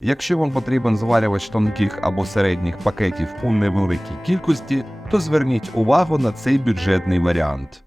Якщо вам потрібен зварювач тонких або середніх пакетів у невеликій кількості, то зверніть увагу на цей бюджетний варіант.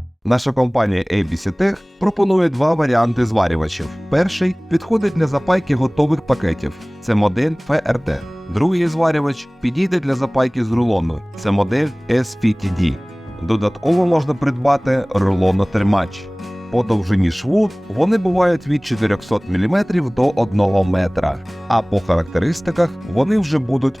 Наша компанія ABC Tech пропонує два варіанти зварювачів. Перший підходить для запайки готових пакетів. Це модель FRT. Другий зварювач підійде для запайки з рулону. Це модель SVTD. Додатково можна придбати рулонотримач. По довжині шву вони бувають від 400 мм до 1 метра, а по характеристиках вони вже будуть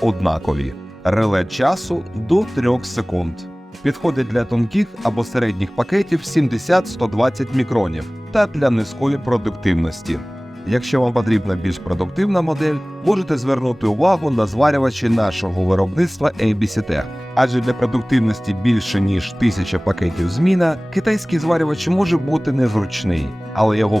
однакові. Реле часу до 3 секунд. Підходить для тонких або середніх пакетів 70-120 мікронів та для низької продуктивності. Якщо вам потрібна більш продуктивна модель, можете звернути увагу на зварювачі нашого виробництва ABCT. Адже для продуктивності більше ніж 1000 пакетів зміна, китайський зварювач може бути незручний, але його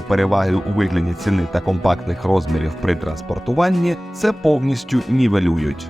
переваги у вигляді ціни та компактних розмірів при транспортуванні це повністю нівелюють.